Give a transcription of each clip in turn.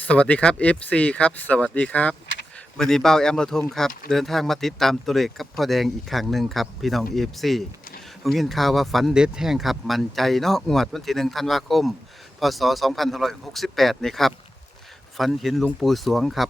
สวัสดีครับ FC ครับ สวัสดีครับวันนี้เบ้าแอมระทงครับ เดินทางมาติดตามตัวเลขกับพ่อแดงอีกครั้งหนึ่งครับ พี่น้อง FC ผมยินข่าวว่าฝันเด็ดแห้งครับ มั่นใจเนาะงวดวันที่หนึ่งธันวาคม พศ2568 นี่ครับฝันเห็นหลวงปู่สวงครับ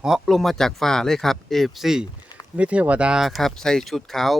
เหาะลงมาจากฟ้าเลยครับ FC ไม่เทวดาครับ ใส่ชุดขาว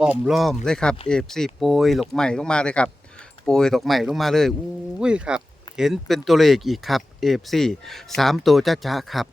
อ้อมล้อมเลยครับ FC โปรยดอกไม้ลงมาเลยครับโปรยดอกไม้ลงมาเลยอุ้ยครับ เห็นเป็นตัวเลขอีกครับเอฟซีสามตัวจ้าจ้าครับ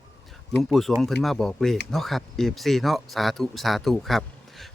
หลวงปู่สวงเพิ่นมาบอกเลขเนาะครับเอฟซีเนาะสาธุสาธุครับ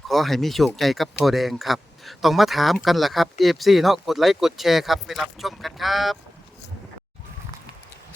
ขอให้มีโชคใจกับพ่อแดงครับ ต้องมาถามกันล่ะครับเอฟซีเนาะกดไลค์กดแชร์ครับไปรับชมกันครับ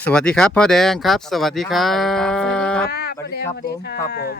สวัสดีครับ พ่อแดงครับ สวัสดีครับ สวัสดีครับผมครับผม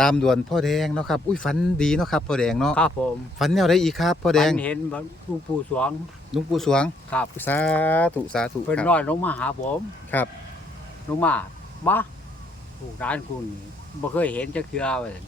ตามด่วนพ่อแดงเนาะครับ อุ้ยฝันดีเนาะครับพ่อแดงเนาะครับผมฝันแนวใดอีกครับพ่อแดงฝันเห็นหลวงปู่สวงหลวงปู่สวงครับสาธุสาธุเพิ่นครับน้อยลงมาหาผมครับลงมาบ้าลูกร้านคุณนี่บ่เคยเห็นจักเทื่อว่าซั่น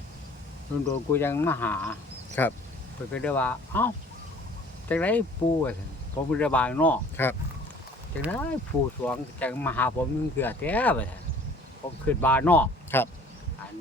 โดนโดนๆกูยังมาหาครับเพิ่นก็ได้ว่า เอ้าจังไดปู่ว่าซั่นผมก็ได้บางนอกครับ จังไดปู่สวงจังมาหาผมนึงเทื่อแท้ว่าซั่นผมขึ้นบานนอกครับ อัน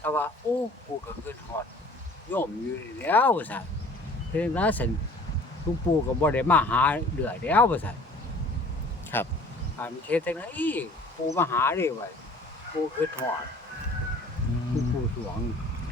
แต่ว่าโอ้ปู่ก็ขึ้นฮอดโยมอยู่นี่แล้วว่าซั่นเพิ่นว่าซั่นหลุงปู่ก็บ่ได้มาหาเดือแล้วว่าซั่นครับ อันเทศจังไดปู่มาหาเด้ว่าปู่ขึ้นฮอดหลุงปู่สวง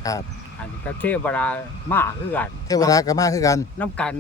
ครับ อันกับเทวดามาคือกันเทวดาก็มาคือกันน้ำกัน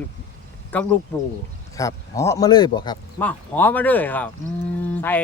กับหลูกปู่ ครับเหาะมาเลยบ่ครับ มาหอมาเลยครับอืมใส่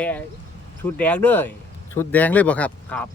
ชุดแดงเลยชุดแดงเลยบ่ครับครับ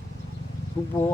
หลูกปู่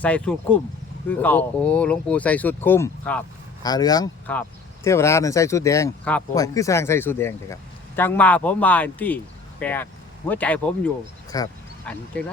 ใส่สูทคลุ้มคือเก่าโอ้โอ้หลวงปู่ใส่ชุดคลุมครับผ้าเหลือง ครับเทวดานั่นใส่ชุดแดงครับผม ห่วยคือสร้างใส่ชุดแดงใช่ครับ จังมาผมมาอันที่แปลกหัวใจผมอยู่ ครับ อันจังไร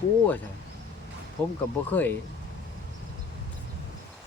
ปู่ว่าซั่นผมกับบ่เคย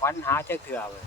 ฝันหาจักเทื่อเลย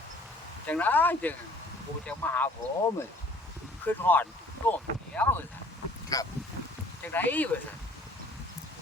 จังไรจัง ปู่จะมาหาผมเลยขึ้นหอดโน่มเดียวว่าซั่นครับจังไรว่าซั่น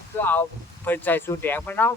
คือเอาเพิ่นใส่สูทแดงมาเนาะ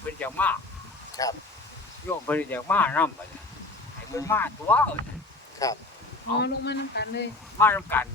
เพิ่นจังมาครับโยมเพิ่นจังมานำว่าซั่นให้เพิ่นมาตัวว่าซั่นครับอ๋อลงมาน้ำกันเลย มานำกัน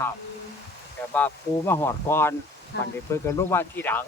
ครับ แต่ว่าปูมาหอดก่อนมันนี้เพิ่นก็รู้ว่าที่หลัง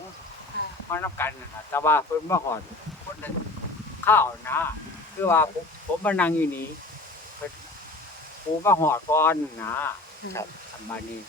ค่ะมานำกันนั่นน่ะแต่ว่าเพิ่นมาหอดคนละข้าวนะ คือว่าผมผมมานั่งอยู่นี่เพิ่น ปูมาหอดก่อนนะครับ อันมานี้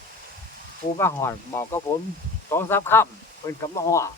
ปูมาหอดบอกกับผมสองสามค่ำเพิ่นก็มาหอด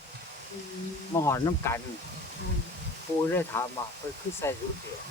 อืมมาหอดน้ำกัน อืมปูได้ถามว่าเพิ่นคือใส่สูทเดียว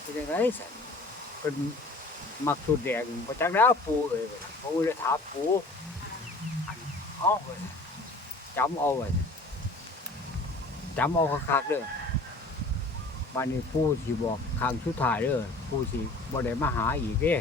เป็นยังไงใส่เพิ่นมักสูทแดงมาจากแล้วปูเอ้ยผมก็เลยถามปูอันเอาเว้ยจำเอาไว้จำเอาคักๆเด้อ บ้านนี้ปูสิบอกครั้งสุดท้ายเด้อปูสิบ่ได้มาหาอีกเด้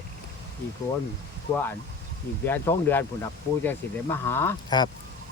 อีกคนกว่าอันอีกเดือนสองเดือนพุ่นน่ะปูจะสิได้มาหา ครับ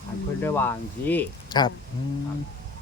อันเพิ่นได้วาจังซี่ครับอืม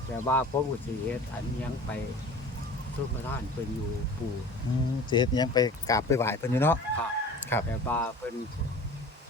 แต่ว่าผมก็สิเฮ็ดอันหยังไปทุกประท่านเพิ่นอยู่ปู่อืมสิเฮ็ดหยังไปกราบไปไหว้เพิ่นอยู่เนาะ ครับ ครับ แต่ว่าเพิ่น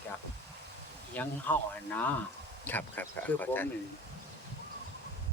จากหยังเฮาอันนะครับครับครับคือเข้าผมใจนี่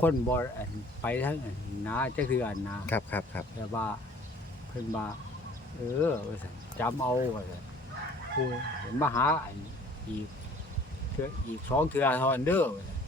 คนบ่อันไปทั้งอันนะจะคืออันนะครับครับครับแต่ว่าเพิ่นว่าเออว่าซั่นจำเอาว่าซั่นผู้เห็นมาหาอันอีกเทื่ออีกสองเทื่อเท่านั้นเด้อว่าซั่น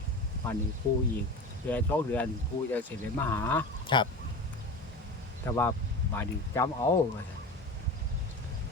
วันนี้ผู้อีกเดือนสองเดือนผู้จะสิได้มาหา ครับ แต่ว่าบาดนีจำเอาว่าซั่น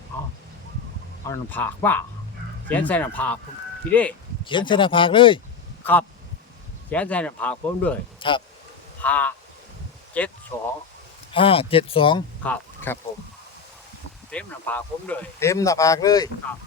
เอาเอาหน้าผากว่าเขียนใส่หน้าผากผมพี่เด้ เขียนใส่หน้าผากเลยครับ เขียนใส่หน้าผากผมด้วยครับห้าเจ็ดสอง572ครับครับผม เต็มหน้าผากผมเลยเต็มหน้าผากเลยครับ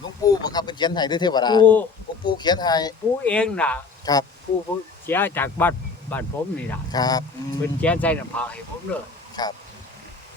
หลวงปู่บ่ครับเพิ่นเขียนให้หรือเทวดาผู้หลวงปู่เขียนให้ผู้เองน่ะครับผู้ผู้เสียจากบ้านบ้านผมนี่น่ะครับอืม เป็นเขียนใส่หน้าผากให้ผมเลยครับ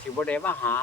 สิบ่ได้มาหา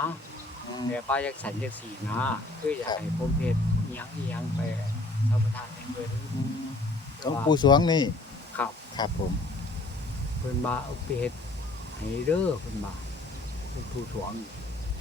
อืม แต่ป้าอยากสันจักสีนะคืออยากให้ผมเฮ็ดอิหยังอิหยังไปรับประทานให้เพิ่นอืมหลวงปู่สวงนี่ ครับครับผม เพิ่นมาเอาไปเฮ็ดให้เด้อเพิ่นมาผู้ผู้สวง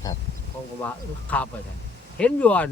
ครับ ผมก็ว่าเออครับว่าซั่นเห็นอยู่อัน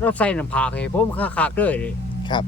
เราใส่น้ำผักให้ผมคักๆเด้อดิครับ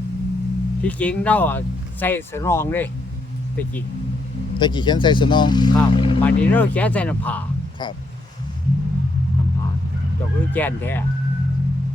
ที่จริงเราอะใส่สนองเด้แตะกี้ตะกี้เขียนใส่สนอง ครับบัดนี้เราแค่ใส่น้ำผัก ครับน้ำผักเจ้าคือแก่นแท้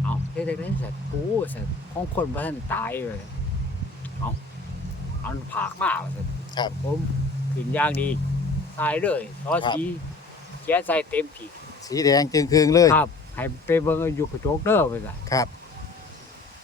เอาแค่ฮ็ดจังได๋สัตว์ปูสัตว์ของคนบ่ทันตายเลยเอาเอาผากมาว่าซั่นครับ ผมขึ้นอย่างดีตายเลยซอครับสีเขียนใส่เต็มที่สีแดงจึงคืงเลย ครับ ให้ไปเบิ่งอยู่กระจกเด้อว่าซั่นครับ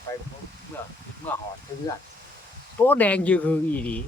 ไปเมื่อเมื่อหอดเพื่อนตัวแดงยืงอีดี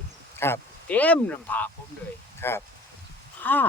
ครับ เต็มน้ำผากผมเลยครับห้า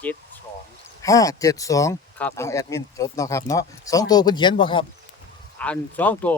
เจ็ดสองห้าเจ็ดสองครับเอาแอดมินจดเนาะครับเนาะสองตัวเพิ่นเขียนบ่ครับ อันสองตัว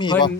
มีเพิ่บ่น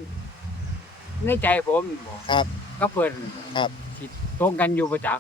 ในใจผมบอกครับ ก็เพิ่นครับสิตรงกันอยู่ประจัก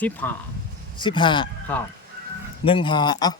สิบห้าสิบห้าครับหนึ่งห้าเอ้า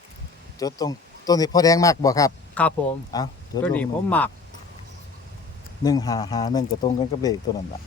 จดตรงตัวนี้พ่อแดงมากบ่ครับครับผมเอ้าจดตัวนี้ลงผมมักหนึ่งห้าห้าหนึ่งก็ตรงกันกับเลขตัวนั้นล่ะ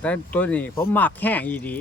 แต่ตัวนี้ผมมักแห้งอีดี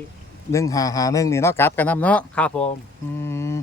หนึ่งห้าห้าหนึ่งนี่เนาะกลับกันนํเนาะครับผมอืม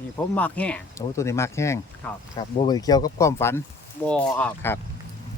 นี่ผมมักแห้งโอ้ตัวนี้มากแห้งครับครับบ่ได้เกี่ยวกับความฝันบอครับครับ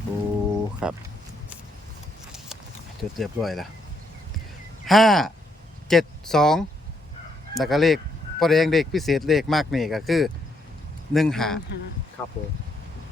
โอ้ครับจดเรียบร้อยแล้วห้าเจ็ดสองแล้วก็เลขพ่อแดงเลขพิเศษเลขมากนี่ก็คือหนึ่งหาครับผม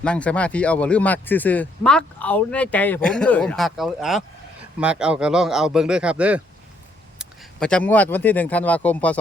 นั่งสมาธิเอาบ่หรือมักซื่อมักเอาในใจผมเลๆยผมล่ะมักเอาเอามักเอาก็ลองเอาเบิ่งเด้อครับเด้อประจำงวดวันที่1ธันวาคมพศ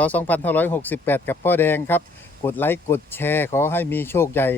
2568 กับพ่อแดงครับ กดไลค์กดแชร์ ขอให้มีโชคใหญ่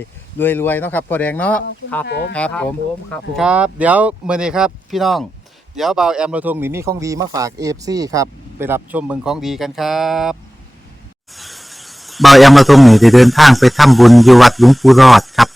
รวยๆเนาะครับพ่อแดงเนาะ ครับผมครับผม ครับผมครับ เดี๋ยวมื้อนี้ครับพี่น้อง เดี๋ยวเบาวแอมระทงนี่มีของดีมาฝาก AFC ครับ ไปรับชมเบิ่งของดีกันครับเบาแอมระทงนี่ได้เดินทางไปทำบุญอยู่วัดหลวงปู่รอดครับ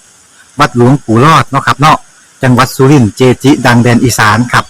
วัดหลวงปู่รอดเนาะครับเนาะจังหวัดสุรินทร์เจจิ ดังแดนอีสานครับ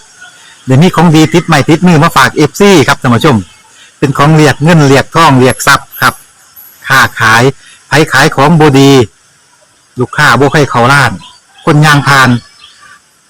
เดี๋ยวมีของดีติดใหม่ติดมือมาฝาก FC ครับท่านผู้ชม เป็นของเรียกเงินเรียกทองเรียกทรัพย์ ครับค้าขายไผขายของบดี ลูกค้าบ่ใครเขาล้าน คนยางพาน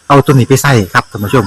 เอาตัวนี้ไปใส่ครับท่านผู้ชม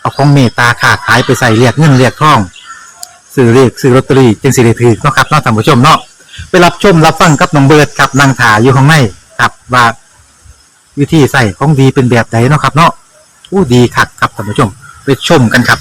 เอาของเมตตาค้าขายไปใส่เรียกเงินเรียกทองซื้อเรียกซื้อลอตเตอรี่จึงสิได้ถือเนาะครับเนาะท่านผู้ชมเนาะไปรับชมรับฟังกับน้องเบิร์ดครับนางถาอยู่ข้างในครับว่าวิธีใส่ของดีเป็นแบบไหนเนาะครับ เนาะอู้ดีคักครับท่านผู้ชม ไปชมกันครับ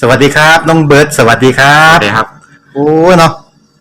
สวัสดีครับ น้องเบิร์ดสวัสดีครัครับบดีครับ โอ้เนาะ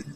ย์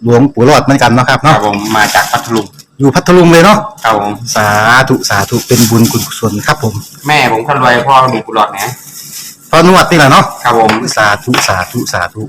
หลวงปู่รอดเหมือนกันเนาะครับครัเนาะบผมมาจากพัทลุงอยู่พัทลุงเลยเนาะครับผมสาธุสาธุเป็นบุญกุศลครับผมแม่ผมคนรวยพ่อมีกุหลาบนะพอนวดนี่แหละเนาะครับผม สาธุสาธุสาธุ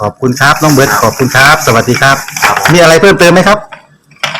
ขอบคุณครับน้องเบิร์ดขอบคุณครับ สวัสดีครับ ครับผม มีอะไรเพิ่มเติมไหมครับ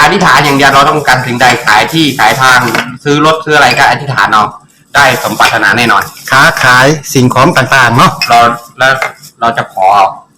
อธิษฐานอย่างเดียวเราต้องการสิ่งใดขายที่ขายทางซื้อรถซื้ออะไรก็อธิษฐานเอาได้สมปรารถนาแน่นอน ค้าขายสิ่งของต่างๆเนาะเราแล้วเราจะขอ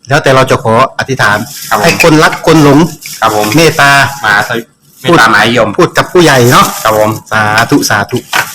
แล้วแต่เราจะขออธิษฐาน ครับผม ให้คนรักคนหลงครับผมเมตตา มาสวิไม่ตามหมายยมพูดกับผู้ใหญ่เนาะครับผม สาธุสาธุ ครับ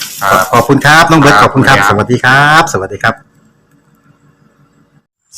ขอบคุณครับน้องเบิร์ตคขรับอบคุณครับขอบสคุณครับวัสดีครับ สวัสดีครับ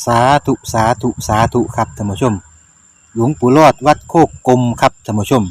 สาธุ สาธุ สาธุ ครับท่านผู้ชม หลวงปู่รอดวัดโคกกลมครับท่านผู้ชม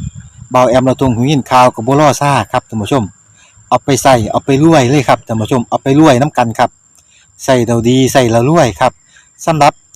เบาแอมเราตรงหูยินข่าวกับบัวล่อซ่าครับท่านผู้ชม เอาไปใส่เอาไปรวยเลยครับท่านผู้ชมเอาไปรวยน้ำกันครับใส่เราดีใส่เรารวยครับสำหรับ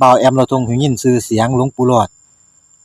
บ่าวแอมเราทรงหูยินชื่อเสียงหลวงปู่หลอด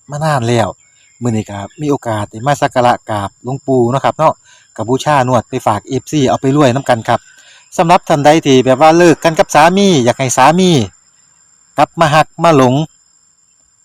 มานานแล้วมื้อนี้ก็มีโอกาสได้มาสักการะกราบหลวงปู่เนาะครับเนาะก็บูชานวดไปฝาก FC เอาไปรวยนํกันครับสำหรับท่านใดที่แบบว่าเลิกกันกับสามี อยากให้สามี กลับมาหักมาหลง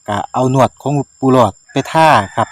ก็เอาหนวดของปูหลอดไปท่าครับ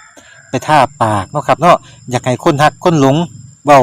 ไปท่าปากเนาะครับเนาะอยากให้คนหักคนหลงเว้า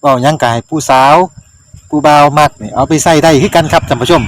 เว้ายังกายผู้สาว ผู้บ่าวมักนี่เอาไปใส่ได้คือกันครับท่านผู้ชม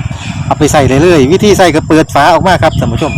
เอาไปใส่เลยเลยวิธีใส่ก็เปิดฝาออกมาครับท่านผู้ชม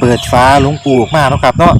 เปิดฝาหลวงปูออกมาเนาะครับเนาะ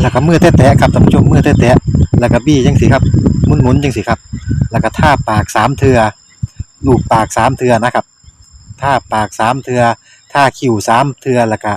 แล้วก็มือแตะๆครับท่านผู้ชมมือแตะๆแล้วก็บี้จังสิครับหมุนๆจังสิครับ แล้วก็ท่าปากสามเทือลูบปากสามเทือนะครับท่าปากสามเทือท่าคิ้วสามเทือแล้วก็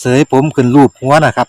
เสยผมขึ้นรูปหัวนะครับ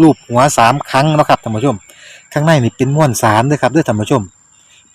รูปหัวสามครั้งเนาะครับท่านผู้ชม ข้างในนี่เป็นม้วนสารด้วยครับด้วยท่านผู้ชม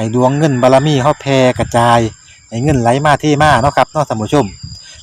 ให้ดวงเงินบารมีเฮาแผ่กระจาย ให้เงินไหลมาเทมาเนาะครับเนาะท่านผู้ชม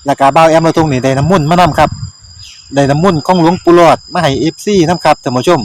แล้วก็เบาแอมเราทงนี่ได้น้ำมุ่นต์มานํครับได้น้ำมุ่นต์ของหลวงปู่หลอดมาให้เอฟซีนํครับท่านผู้ชม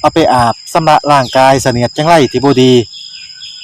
เอาไปอาบสำระร่างกายเสนียดจังไรที่บดี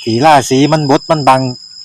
ถีล่าสีมันบดมันบัง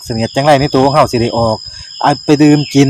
เสนียดจังไรในตัวของเฮาสิได้ออกเอาไปดื่มกิน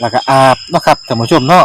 แล้วก็อาบเนาะครับท่านผู้ชมเนาะ